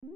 沈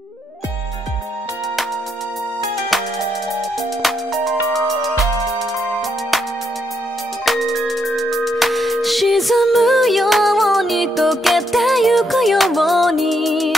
むように溶けてゆくように。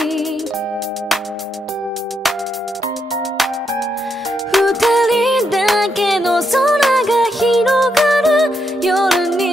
二人だけの空が広がる夜に。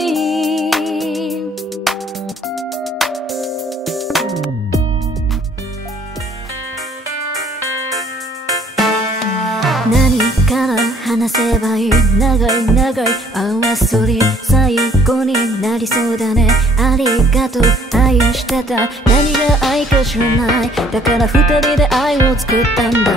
話せばいい。長い長いあわり最後になりそうだね。ありがとう。愛してた。何が愛か知らない。だから二人で愛を作ったんだ。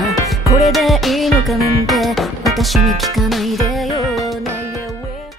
これでいいのかなんて。私に聞かないでよ。ね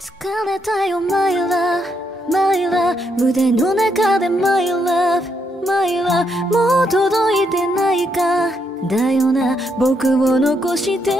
疲れたよマイラ。マイラ。胸の中でマイラ。マイラ。もう届いてないか。だよな僕を残して。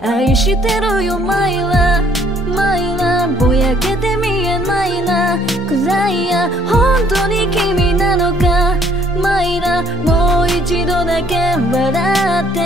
愛してるよマイラマイラぼやけて見えないな。暗いや本当に君なのか。マイラもう一度だけ笑って。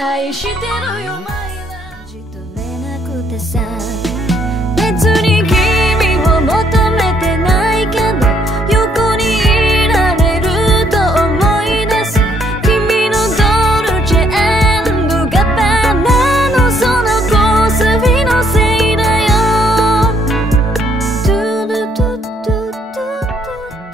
愛してるよマイラじっと寝なくてさ。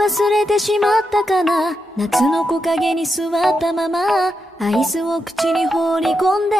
忘れてしまったかな？夏の木陰に座ったままアイスを口に放り込んで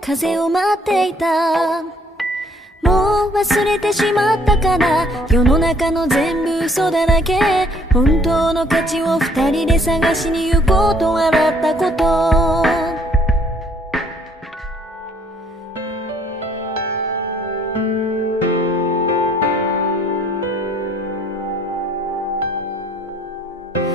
風を待っていた。もう忘れてしまったかな？世の中の全部嘘だらけ。本当の価値を二人で探しに行こうとは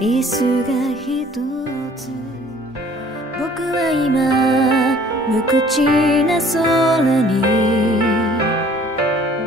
椅子が一つ。僕は今無口な空に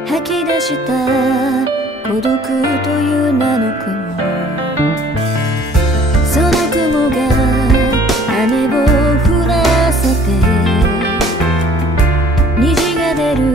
吐き出した孤独という名の雲。その雲が雨を降らせて。虹が出る。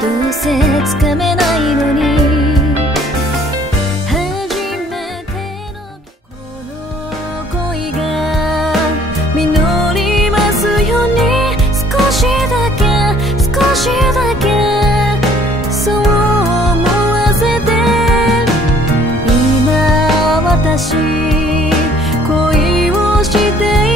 どうせつかめ